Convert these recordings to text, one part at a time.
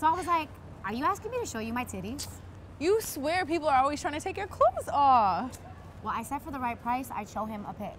So I was like, are you asking me to show you my titties? You swear people are always trying to take your clothes off. Well, I said for the right price, I'd show him a pic.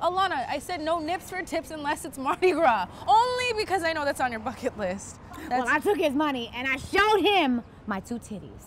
Alana, I said no nips for tips unless it's Mardi Gras. Only because I know that's on your bucket list. That's Well, I took his money and I showed him my two titties.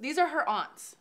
These are her aunts.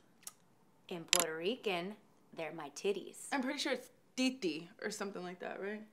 In Puerto Rican, they're my titties. I'm pretty sure it's Titi or something like that, right?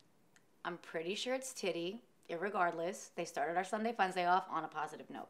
I'm pretty sure it's titty. Irregardless, they started our Sunday Funds Day off on a positive note.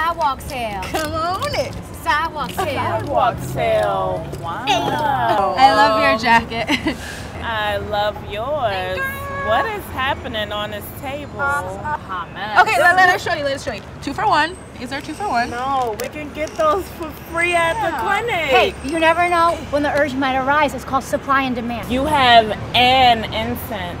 Sidewalk sale. Come on it. Sidewalk sale. Sidewalk sale. Wow. I love your jacket. I love yours. What is happening on this table? okay, let, let us show you. Let us show you. Two for one. Is there two for one. No, we can get those for free at the clinic. Hey, you never know when the urge might arise. It's called supply and demand. You have an incense.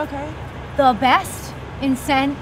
Okay. the best incent.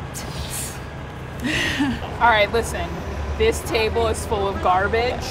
All right, listen. This table is full of garbage,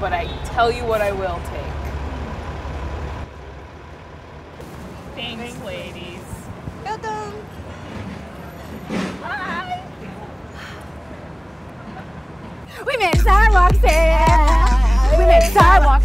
but I tell you what I will take. Thanks, ladies. We made sidewalk sale. We made sidewalk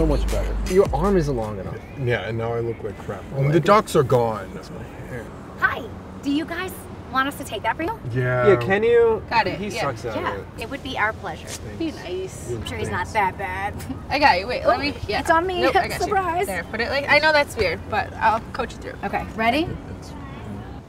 so much better. Your arm isn't long enough. Yeah, and now I look like crap. And the ducks are gone. That's my hair. Hi. Do you guys want us to take that for you? Yeah. Yeah, can you? Got it, He yeah. sucks at Yeah, it. it would be our pleasure. Be nice. I'm sure he's not that bad. I got you. Wait, let oh, me. Yeah. It's on me. Nope, I got Surprise. You. There, put it like. I know that's weird, but I'll coach you through. Okay, ready?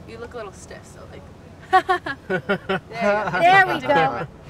You look a little stiff, so like. There we go.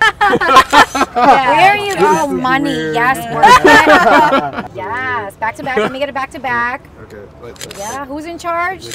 There you go. Money. weird. Yes, work. Yes. Back to back. Let me get it back to back. Okay. Let, let, Yeah. Who's in charge?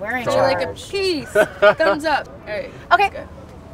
We're in You're like a piece. Thumbs up. All right. Okay. Good.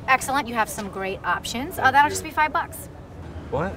Excellent. You have some great options. Uh, that'll just be five bucks. What?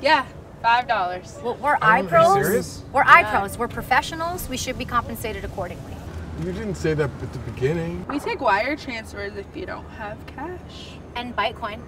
Yeah. Five dollars. Well, we're eye Are you pros. serious? We're eye pros. We're professionals. We should be compensated accordingly. You didn't say that at the beginning. We take wire transfers if you don't have cash. And Bitcoin.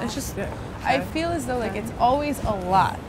It's just. I feel as though like it's always a lot.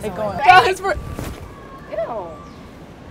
Like going. Right? Guys, we're-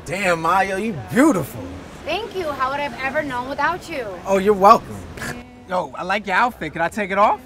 Damn, Mayo, you beautiful. Thank you. How would I have ever known without you? Oh, you're welcome. Yo, I like your outfit. Can I take it off?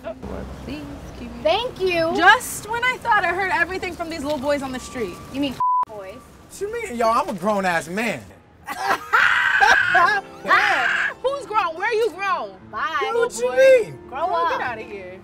Please keep. Thank you. Just when I thought I heard everything from these little boys on the street. You mean boys? What you mean? Yo, I'm a grown ass man. Who's grown? Where are you grown? Bye. What you mean? Grow Get up. out of here.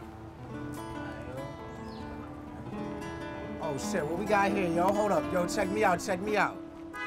Oh shit, what we got here, yo? Hold up, yo, check me out, check me out.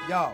Yo,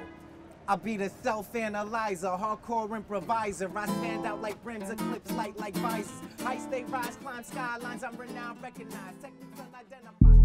I be the self-analyzer, hardcore improviser. I stand out like rims, eclipse light like vices. Heights they rise, climb skylines. I'm renowned, recognized, techniques unidentified.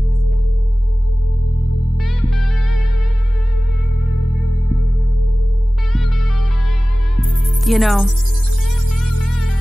You know,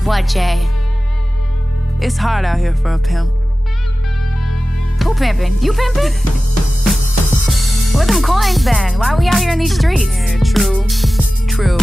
What, Jay? it's hard out here for a pimp. Who pimping? You pimping? Where them coins then? Why are we out here in these streets? Yeah, true. True.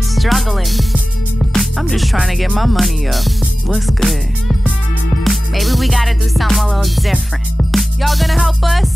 Struggling. I'm just trying to get my money up. What's good? Maybe we gotta do something a little different. Y'all gonna help us?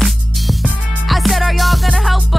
I said, are y'all gonna help us?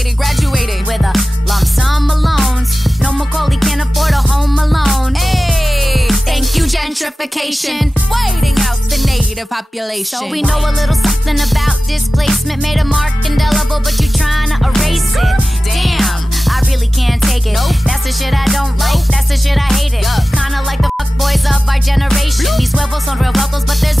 Graduated. With a lump sum of loans. No Macaulay can't afford a home alone. Hey, Thank you, gentrification. waiting out the native population. So we know a little something about displacement. Made a mark indelible, but you're trying to erase it. Damn, I really can't take it. Nope. That's the shit I don't like. That's the shit I hate it. Yup. Kinda like the fuck boys of our generation. These huevos on real vocals, but there's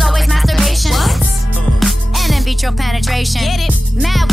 always masturbation. And vitro penetration. Get it? Mad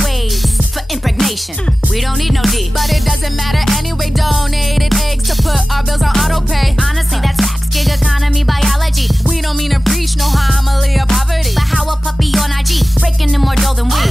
for. We don't need no D. But it doesn't matter anyway. Donated eggs to put our bills on auto pay. Honestly, that's facts. Gig economy biology. We don't mean to preach no homily of poverty. But how a puppy on IG breaking in more dough than we?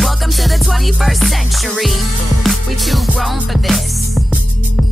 Welcome to the 21st century. We too grown for this.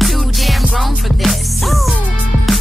Too damn grown for this.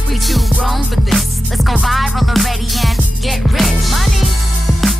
We too grown for this. Let's go viral already and get rich. Money.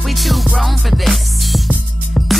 We too grown for this.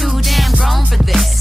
Too damn grown for this.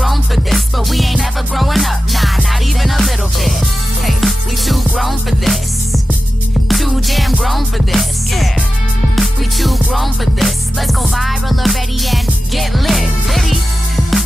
Grown for this, but we ain't never growing up. Nah, not even a little bit. Hey, we too grown for this. Too damn grown for this. Yeah. We too grown for this. Let's go viral already and get lit. Litty.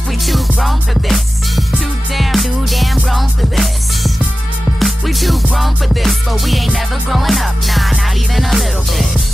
We too grown for this. Too damn, too damn grown for this. We too grown for this, but we ain't never growing up. Nah, not even a little bit.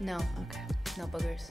No. Okay. No boogers.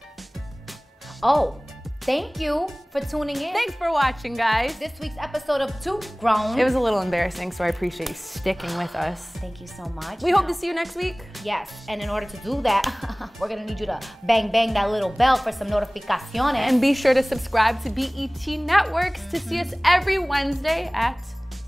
Oh, thank you for tuning in. Thanks for watching, guys. This week's episode of Two Grown. It was a little embarrassing, so I appreciate you sticking with us. Thank you so much. We You hope to see you next week. Yes, and in order to do that, we're gonna need you to bang bang that little bell for some notificaciones. And be sure to subscribe to BET Networks to see us every Wednesday at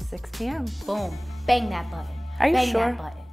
6 p.m. boom, bang that button. Are you bang sure? that button.